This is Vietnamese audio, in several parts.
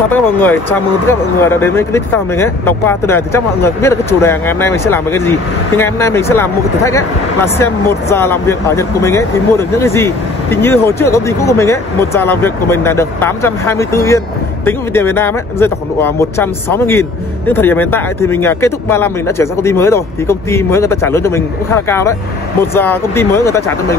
chào tất cả mọi người, chào mừng tất cả mọi người đã đến với clip tiếp theo của mình ấy. Đọc qua từ đề thì chắc mọi người cũng biết được cái chủ đề ngày hôm nay mình sẽ làm về cái gì. Thì ngày hôm nay mình sẽ làm một cái thử thách ấy Là xem một giờ làm việc ở Nhật của mình ấy thì mua được những cái gì. Thì như hồi trước ở công ty cũ của mình ấy một giờ làm việc của mình là được 824 yên. Tính với tiền Việt Nam ấy, rơi tầm khoảng độ à, 160 nghìn. Nhưng thời điểm hiện tại thì mình à, kết thúc 3 năm mình đã chuyển sang công ty mới rồi. Thì công ty mới người ta trả lương cho mình cũng khá là cao đấy. Một giờ công ty mới người ta trả cho mình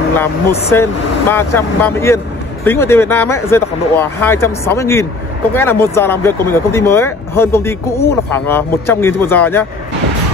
là một sen 330 yên. Tính về tiền Việt Nam ấy, rơi vào khoảng độ à, 260 nghìn. Có nghĩa là một giờ làm việc của mình ở công ty mới ấy, hơn công ty cũ là khoảng à, 100 nghìn trên một giờ nhá.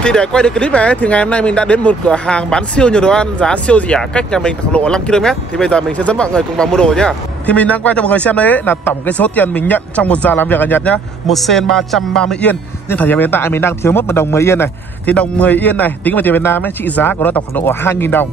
Thì để quay được clip này thì ngày hôm nay mình đã đến một cửa hàng bán siêu nhiều đồ ăn giá siêu rẻ cách nhà mình khoảng độ 5 km thì bây giờ mình sẽ dẫn mọi người cùng vào mua đồ nhá. Thì mình đang quay cho mọi người xem đấy là tổng cái số tiền mình nhận trong một giờ làm việc ở Nhật nhá. Một sen 330 yên. Nhưng thời điểm hiện tại mình đang thiếu mất một đồng 10 yên này. Thì đồng 10 yên này tính về tiền Việt Nam ấy trị giá của nó tổng khoảng độ à, 2.000 đồng.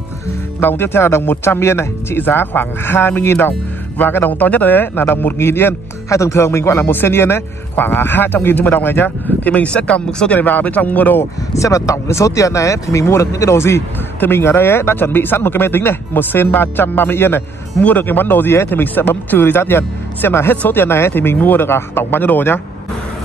Đồng tiếp theo là đồng 100 yên này trị giá khoảng 20.000 đồng và cái đồng to nhất đấy là đồng 1.000 yên. Hay thường thường mình gọi là một sen yên đấy khoảng à, 200 nghìn cho một đồng này nhá. Thì mình sẽ cầm số tiền này vào bên trong mua đồ xem là tổng cái số tiền này ấy, thì mình mua được những cái đồ gì. Thì mình ở đây ấy, đã chuẩn bị sẵn một cái máy tính này một sen 330 yên này. Mua được cái món đồ gì ấy thì mình sẽ bấm trừ đi giá tiền. Xem là hết số tiền này ấy, thì mình mua được à, tổng bao nhiêu đồ nhá.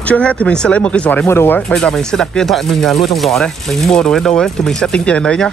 Trước hết thì mình sẽ lấy một cái giỏ để mua đồ ấy. Bây giờ mình sẽ đặt cái điện thoại mình à, luôn trong giỏ đây. Mình mua đồ đến đâu ấy thì mình sẽ tính tiền đến đấy nhá.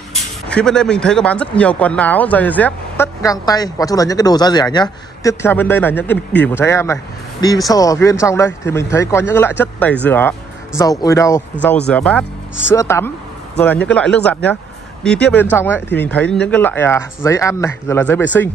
Phía bên đây mình thấy có bán rất nhiều quần áo, giày dép, tất găng tay. Và chung là những cái đồ giá rẻ nhá. Tiếp theo bên đây là những cái bịch bỉm của trẻ em này. Đi sâu ở phía bên trong đây thì mình thấy có những loại chất tẩy rửa. Dầu ôi đầu, dầu rửa bát, sữa tắm Rồi là những cái loại nước giặt nhá. Đi tiếp bên trong ấy thì mình thấy những cái loại à, giấy ăn này Rồi là giấy vệ sinh.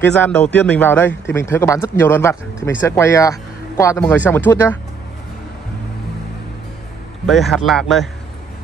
Cái gian đầu tiên mình vào đây thì mình thấy có bán rất nhiều đồ ăn vặt Thì mình sẽ quay à, qua cho mọi người xem một chút nhá. Đây hạt lạc đây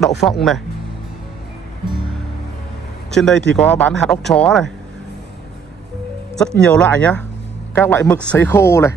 Đậu phộng này trên đây thì có bán hạt ốc chó này. Rất nhiều loại nhá. Các loại mực sấy khô này.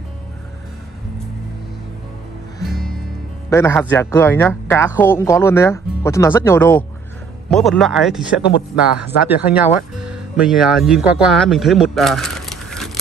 Đây là hạt rẻ cười nhá. Cá khô cũng có luôn đấy Có chung là rất nhiều đồ. Mỗi một loại ấy thì sẽ có một là giá tiền khác nhau ấy. Mình à, nhìn qua qua ấy, mình thấy một à,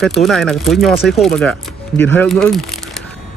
Cái túi này là cái túi nho sấy khô mọi người ạ. Nhìn hơi ưng ưng.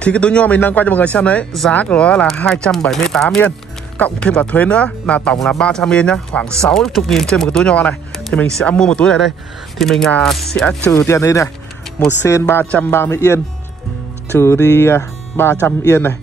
Thì cái túi nho mình đang quay cho mọi người xem đấy Giá của nó là 278 yên cộng thêm cả thuế nữa là tổng là 300 yên nhá. Khoảng 60 nghìn trên một cái túi nho này. Thì mình sẽ mua một túi này đây. Thì mình à, sẽ trừ tiền đây này. Một sen 330 yên. Trừ đi à, 300 yên này.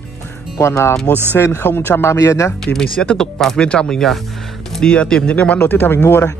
Còn là một sen 030 yên nhá. Thì mình sẽ tiếp tục vào bên trong mình à, đi à, tìm những cái món đồ tiếp theo mình mua đây.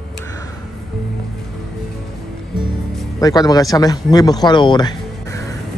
Đây qua cho mọi người xem đây. Nguyên một kho đồ này.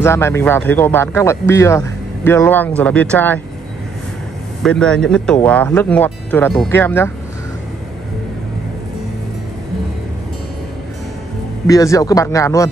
Gian này mình vào thấy có bán các loại bia bia loang rồi là bia chai bên đây những cái tổ ờ, nước ngọt, rồi là tổ kem nhá. Bia rượu cứ bạt ngàn luôn.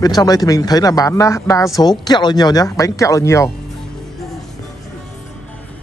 Bên trong đây thì mình thấy là bán đa số kẹo là nhiều nhá, bánh kẹo là nhiều.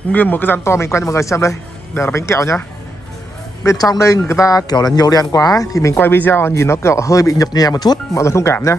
Nguyên một cái gian to mình quay cho mọi người xem đây đều là bánh kẹo nhá. Bên trong đây người ta kiểu là nhiều đèn quá thì mình quay video nhìn nó kiểu hơi bị nhập nhè một chút, mọi người thông cảm nhá.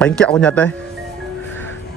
Bánh kẹo của nhật đây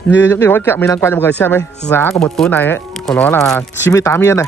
như những cái gói kẹo mình đang quay cho mọi người xem ấy, giá của một túi này ấy của nó là 98 yên này.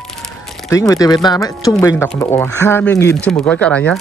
Tính về tiền Việt Nam ấy trung bình đọc độ 20.000 trên một gói kẹo này nhá.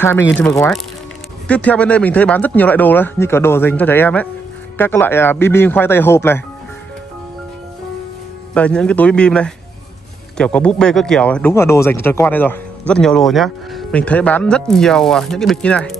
20.000 trên một gói. Tiếp theo bên đây mình thấy bán rất nhiều loại đồ đó như kiểu đồ dành cho trẻ em ấy. Các loại uh, bim bim khoai tây hộp này. Đây những cái túi bim này kiểu có búp bê các kiểu đúng là đồ dành cho trẻ con đây rồi. Rất nhiều đồ nhá. Mình thấy bán rất nhiều uh, những cái bịch như này.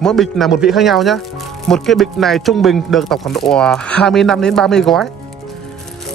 Mỗi bịch là một vị khác nhau nhá một cái bịch này trung bình được tổng khoảng độ à, 25 đến 30 gói.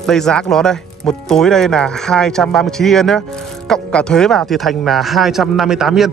Đây giá của nó đây. Một túi đây là 239 yên nhá. Cộng cả thuế vào thì thành là 258 yên.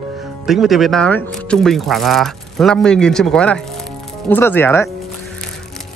Tính về tiền Việt Nam ấy trung bình khoảng 50 à, nghìn trên một gói này. Cũng rất là rẻ đấy.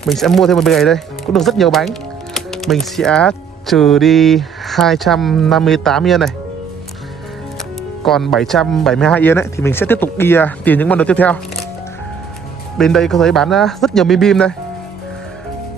Mình sẽ mua thêm một bịch này đây. Cũng được rất nhiều bánh. Mình sẽ trừ đi 258 yên này. Còn 772 yên ấy thì mình sẽ tiếp tục đi uh, tìm những món đồ tiếp theo. Bên đây có thấy bán à, rất nhiều bim bim đây.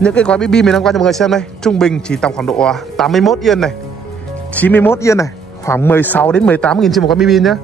Những cái gói bim bim mình đang qua cho mọi người xem đây. Trung bình chỉ tầm khoảng độ à, 81 yên này 91 yên này Khoảng 16 đến 18 nghìn trên một gói bim bim nhá.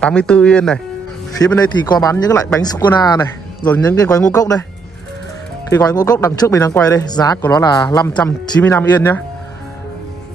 84 yên này. Phía bên đây thì có bán những loại bánh sô-cô-la này Rồi những cái gói ngũ cốc đây. Cái gói ngũ cốc đằng trước mình đang quay đây Giá của nó là 595 yên nhá.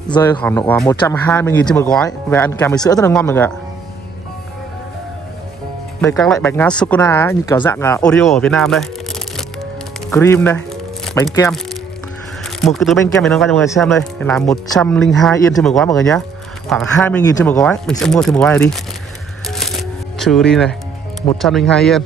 Rơi khoảng độ 120 à, nghìn trên một gói. Về ăn kèm với sữa rất là ngon mọi người ạ đây các loại bánh sô-cô-la như kiểu dạng uh, Oreo ở Việt Nam đây. Cream đây Bánh kem. Một cái túi bánh kem mình đang qua cho mọi người xem đây Là 102 yên trên một gói mọi người nhé Khoảng 20.000 trên một gói Mình sẽ mua thêm một gói này đi. Trừ đi này 102 yên.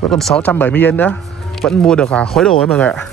Vẫn còn 670 yên nữa. Vẫn mua được uh, khối đồ ấy mọi người ạ.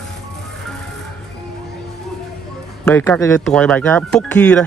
Đây các cái gói bánh uh, Pocky đây.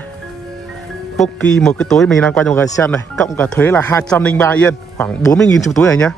Pocky, một cái túi mình đang quay cho mọi người xem này. Cộng cả thuế là 203 yên, khoảng 40.000 trong túi này nhá.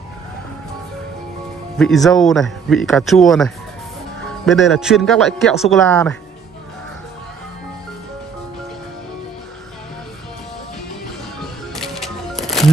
Vị dâu này, vị cà chua này. Bên đây là chuyên các loại kẹo sô cô la này.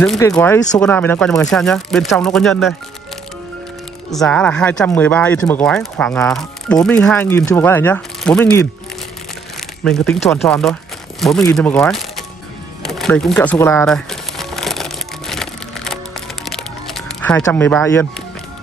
Những cái gói sô cô la mình đang quay cho mọi người xem nhá, bên trong nó có nhân đây. Giá là 213 yên trên một gói, khoảng à, 42.000 trên một gói này nhá. 40.000 mình cứ tính tròn tròn thôi 40.000 trên một gói đây cũng kẹo sô cô la đây. 213 yên.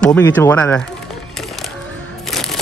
40.000 trên một gói này này.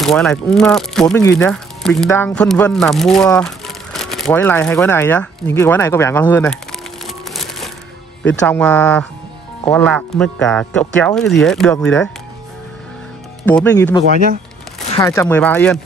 Gói này cũng ờ, 40.000 nhá. Mình đang phân vân là mua gói này hay gói này nhá. Những cái gói này có vẻ ngon hơn này. Bên trong uh, có lạc với cả kẹo kéo hay cái gì ấy Đường gì đấy. 40.000 trên một gói nhá. 213 yên.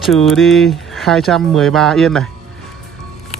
Trừ đi 213 yên này.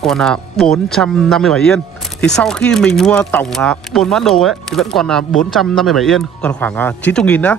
Còn là 457 yên. Thì sau khi mình mua tổng là 4 món đồ ấy, Thì vẫn còn là 457 yên, Còn khoảng à, 90 nghìn nữa.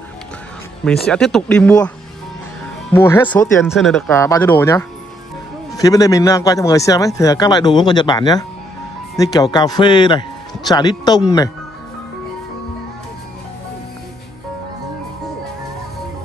Mình sẽ tiếp tục đi mua. Mua hết số tiền xem là được à, bao nhiêu đồ nhá. Phía bên đây mình à, đang quay cho mọi người xem ấy, Thì là các loại đồ uống của Nhật Bản nhá. Như kiểu cà phê này Trà lít tông này.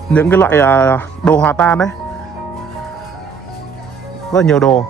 Những cái loại đồ hòa tan đấy Rất là nhiều đồ.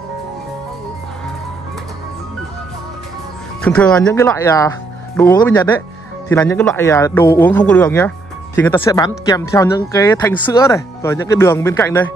Thường thường là những cái loại à, đồ uống ở bên Nhật đấy Thì là những cái loại à, đồ uống không có đường nhá. Thì người ta sẽ bán kèm theo những cái thanh sữa này, Rồi những cái đường bên cạnh đây.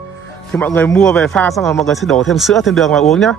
Thì mọi người mua về pha xong rồi mọi người sẽ đổ thêm sữa, thêm đường vào uống nhá.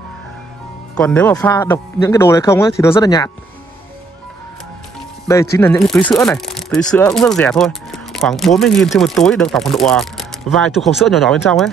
Còn nếu mà pha độc, những cái đồ này không ấy, Thì nó rất là nhạt. Đây chính là những cái túi sữa này. Túi sữa cũng rất là rẻ thôi. Khoảng 40.000 trên một túi, được tổng độ à, vài chục hộp sữa nhỏ nhỏ bên trong ấy.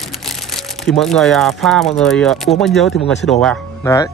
Thì mọi người pha, mọi người uống bao nhiêu thì mọi người sẽ đổ vào. Đấy.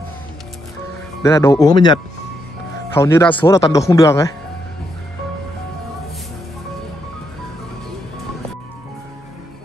Đây là đồ uống bên Nhật. Hầu như đa số là toàn đồ không đường ấy.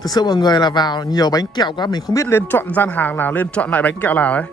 Thực sự mọi người là vào nhiều bánh kẹo quá, Mình không biết lên chọn gian hàng nào, Lên chọn lại bánh kẹo nào ấy.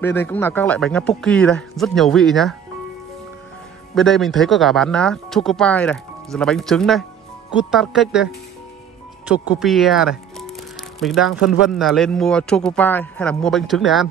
Bên đây cũng là các loại bánh apoki đây, Rất nhiều vị nhá. Bên đây mình thấy có cả bán á, Choco Pie này, Rồi là bánh trứng đây Cutter cake đây Chocopia này. Mình đang phân vân là lên mua Choco Pie Hay là mua bánh trứng để ăn.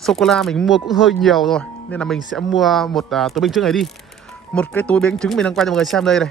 Sô-cô-la mình mua cũng hơi nhiều rồi Nên là mình sẽ mua một uh, túi bánh trứng này đi. Một cái túi bánh trứng mình đang quay cho mọi người xem đây này.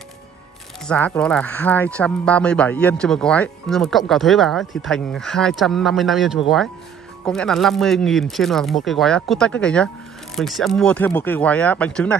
Giá của nó là 237 yên trên một gói Nhưng mà cộng cả thuế vào ấy, thì thành 255 yên trên một gói. Có nghĩa là 50.000 trên một cái gói à, cút tách các cái nhá. Mình sẽ mua thêm một cái gói à, bánh trứng này.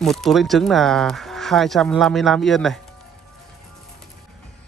Một túi bánh trứng là 255 yên này.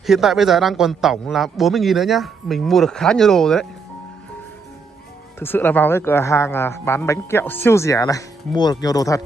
Hiện tại bây giờ đang còn tổng là 40.000 nữa nhá. Mình mua được khá nhiều đồ rồi đấy. Thực sự là vào cái cửa hàng à, bán bánh kẹo siêu rẻ này, Mua được nhiều đồ thật.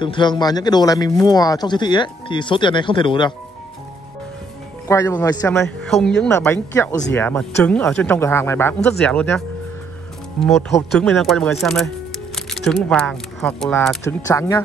Thường thường mà những cái đồ này mình mua trong siêu thị ấy, Thì số tiền này không thể đủ được. Quay cho mọi người xem đây, Không những là bánh kẹo rẻ mà trứng ở trên trong cửa hàng này bán cũng rất rẻ luôn nhá. Một hộp trứng mình đang quay cho mọi người xem đây. Trứng vàng hoặc là trứng trắng nhá.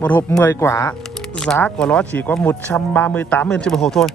Một hộp 10 quả, Giá của nó chỉ có 138 yên trên một hộp thôi.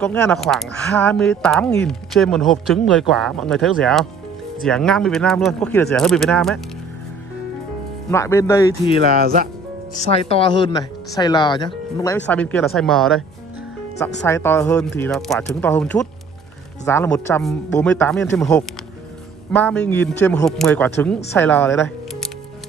Có nghĩa là khoảng 28.000 trên một hộp trứng 10 quả, Mọi người thấy có rẻ không? Rẻ ngang với Việt Nam luôn Có khi là rẻ hơn về Việt Nam ấy. Loại bên đây thì là dạng size to hơn này, Size L nhá. Lúc nãy size bên kia là size M đây. Dạng size to hơn thì là quả trứng to hơn một chút. Giá là 148 yên trên một hộp. 30.000 trên một hộp 10 quả trứng size L đấy đây.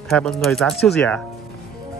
Thèm mọi người giá siêu rẻ.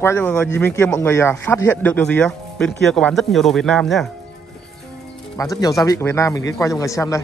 Quay cho mọi người nhìn bên kia, mọi người à, phát hiện được điều gì không? Bên kia có bán rất nhiều đồ Việt Nam nhá. Bán rất nhiều gia vị của Việt Nam, Mình đến quay cho mọi người xem đây.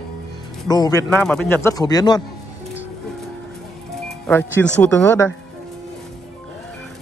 Đồ Việt Nam ở bên Nhật rất phổ biến luôn. Đây, chin su tương ớt đây.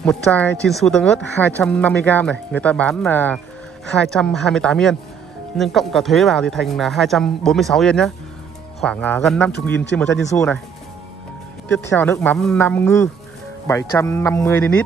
Một chai chin su tương ớt 250g này. Người ta bán là 228 yên. Nhưng cộng cả thuế vào thì thành là 246 yên nhá. Khoảng à, gần 50 nghìn trên một chai chin su này. Tiếp theo nước mắm Nam Ngư 750ml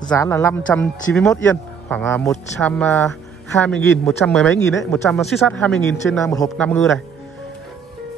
Giá là 591 yên. Khoảng à, 120 à, nghìn 110 mấy nghìn đấy 100 suýt sát 20 nghìn trên một hộp Nam Ngư này.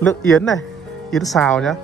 Lượng yến này Yến xào nhá.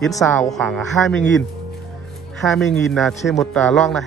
Yến xào khoảng à, 20.000, 20.000 à, trên một uh, loang này.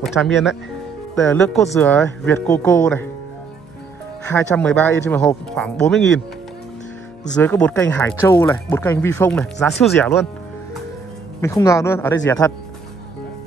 100 yên đấy. Đây là nước cốt dừa ấy, Việt Coco này. 213 yên trên một hộp khoảng 40.000 dưới có bột canh Hải Châu này bột canh Vi Phong này. Giá siêu rẻ luôn. Mình không ngờ luôn ở đây rẻ thật.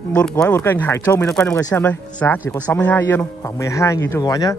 Một gói bột canh Hải Châu mình đang quay cho mọi người xem đây. Giá chỉ có 62 yên thôi khoảng 12.000 cho gói nhá.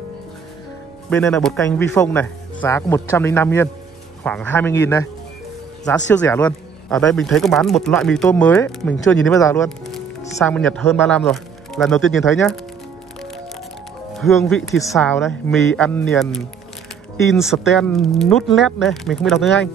Bên đây là bột canh Vi Phong này giá có 105 yên khoảng 20.000 đây giá siêu rẻ luôn. Ở đây mình thấy có bán một loại mì tôm mới ấy. mình chưa nhìn thấy bao giờ luôn. Sang bên Nhật hơn 3 năm rồi. Lần đầu tiên nhìn thấy nhá. Hương vị thịt xào đây, mì ăn liền instant Nutlet đây, mình không biết đọc tiếng Anh.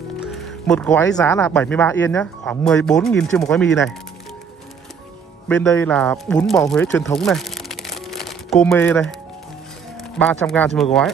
Một gói giá là 73 yên nhá, khoảng 14.000 trên một gói mì này. Bên đây là bún bò Huế truyền thống này, cô mê đây 300g trên một gói.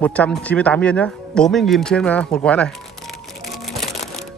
198 yên nhá 40.000 trên à, một gói này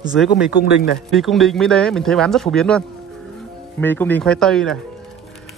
dưới có mì cung đình này. Mì cung đình mới đấy mình thấy bán rất phổ biến luôn. Mì cung đình khoai tây này.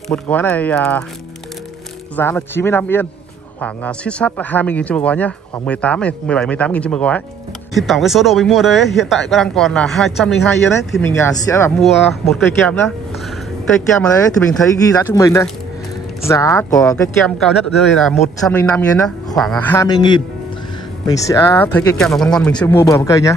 Một gói này à, giá là 95 yên. Khoảng à, xít sắt 20.000 trên một gói nhá. Khoảng 18 17 18.000 trên một gói. Thì tổng cái số đồ mình mua đấy ấy, hiện tại đang còn là 202 yên đấy thì mình à, sẽ là mua một cây kem nữa cây kem ở đấy thì mình thấy ghi giá trung bình đây. Giá của cái kem cao nhất ở đây là 105 yên đó khoảng à, 20.000 mình sẽ thấy cây kem nào ngon ngon mình sẽ mua bừa một cây nhá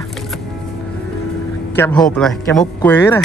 kem hộp này, kem ốc quế này.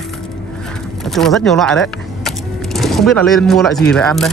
Nói chung là rất nhiều loại đấy. Không biết là lên mua loại gì để ăn đây.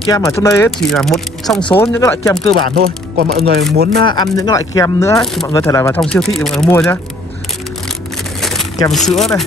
Kem ở trong đây ấy, chỉ là một trong số những cái loại kem cơ bản thôi. Còn mọi người muốn à, ăn những cái loại kem nữa thì mọi người thể là vào trong siêu thị mọi người mua nhá. Kem sữa này.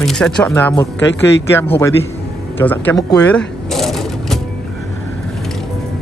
Mình sẽ chọn là một cái cây kem hộp này đi. Kiểu dạng kem ốc quế đấy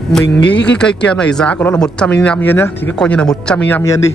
mình nghĩ cái cây kem này giá của nó là 105 yên nhá. Thì cái coi như là 105 yên đi.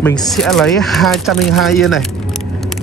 Mình sẽ lấy 202 yên này.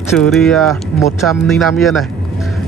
Trừ đi à, 105 yên này.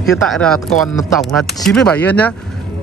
Hiện tại là còn tổng là 97 yên nhá.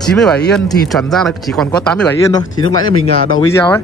97 yên thì chuẩn ra là chỉ còn có 87 yên thôi. Thì lúc nãy mình à, đầu video ấy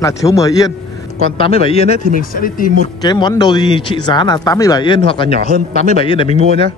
là thiếu 10 yên. Còn 87 yên ấy thì mình sẽ đi tìm một cái món đồ gì trị giá là 87 yên hoặc là nhỏ hơn 87 yên để mình mua nhá.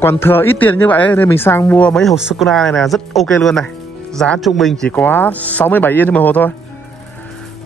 Còn thừa ít tiền như vậy nên mình sang mua mấy hộp sô-cô-la này là rất ok luôn này giá trung bình chỉ có 67 yên trên một hộp thôi.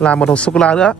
Là một hộp sô-cô-la nữa.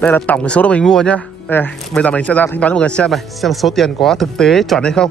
Đây là tổng cái số đồ mình mua nhá. Đây, bây giờ mình sẽ ra thanh toán cho mọi người xem này xem là số tiền có thực tế chuẩn hay không.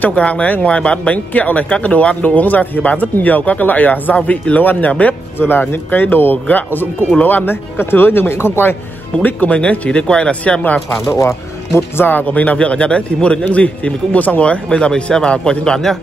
Trong cửa hàng này ngoài bán bánh kẹo này các cái đồ ăn đồ uống ra thì bán rất nhiều các cái loại uh, gia vị nấu ăn nhà bếp rồi là những cái đồ gạo dụng cụ nấu ăn đấy các thứ nhưng mình cũng không quay. Mục đích của mình ấy chỉ để quay là xem là khoảng độ uh, một giờ của mình làm việc ở Nhật đấy thì mua được những gì thì mình cũng mua xong rồi ấy. bây giờ mình sẽ vào quầy thanh toán nhá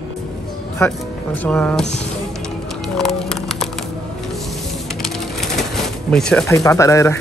mình sẽ thanh toán tại đây đây.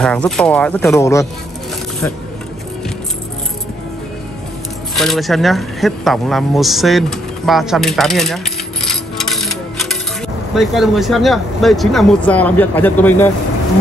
Hàng rất to rất nhiều đồ luôn. Đây, Quay cho mọi người xem nhá Hết tổng là một sen 308 nghìn nhá. Đây quay cho mọi người xem nhá. Đây chính là một giờ làm việc cả Nhật của mình đây.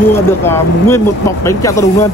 Mua được uh, nguyên một bọc bánh kẹo to đùng luôn.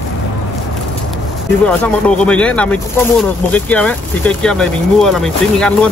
Thì vừa ở trong mặc đồ của mình ấy, là mình cũng có mua được một cái kem ấy. Thì cây kem này mình mua là mình tính mình ăn luôn.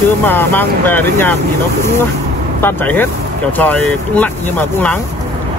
Chứ mà mang về đến nhà thì nó cũng à, tan chảy hết. Kiểu trời cũng lạnh nhưng mà cũng nắng.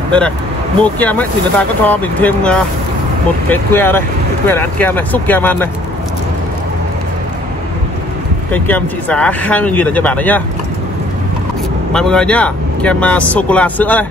Đây này, mua kem ấy thì người ta có cho mình thêm à, một cái que đây. Cái que để ăn kem này, xúc kem ăn này cây kem trị giá 20.000 ở Nhật Bản đấy nhá. Mời mọi người nhá, kem à, sô cô la sữa đây.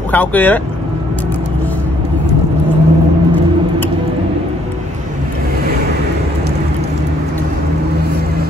Cũng khá ok đấy.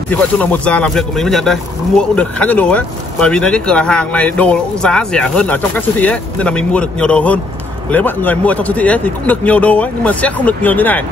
Thì gọi chung là một giờ làm việc của mình với Nhật đây. Mua cũng được khá nhiều đồ ấy. Bởi vì là cái cửa hàng này đồ cũng giá rẻ hơn ở trong các siêu thị ấy. Nên là mình mua được nhiều đồ hơn. Nếu mọi người mua trong siêu thị ấy thì cũng được nhiều đồ ấy, nhưng mà sẽ không được nhiều như này.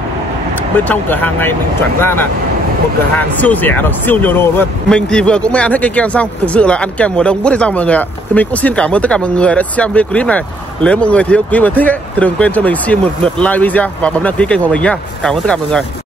Bên trong cửa hàng này mình chuẩn ra là một cửa hàng siêu rẻ rồi, siêu nhiều đồ luôn. Mình thì vừa cũng mới ăn hết cây kem xong. Thực sự là ăn kem mùa đông bút răng mọi người ạ. Thì mình cũng xin cảm ơn tất cả mọi người đã xem video clip này. Nếu mọi người thấy quý và thích ấy, thì đừng quên cho mình xin một lượt like video và bấm đăng ký kênh của mình nhá. Cảm ơn tất cả mọi người.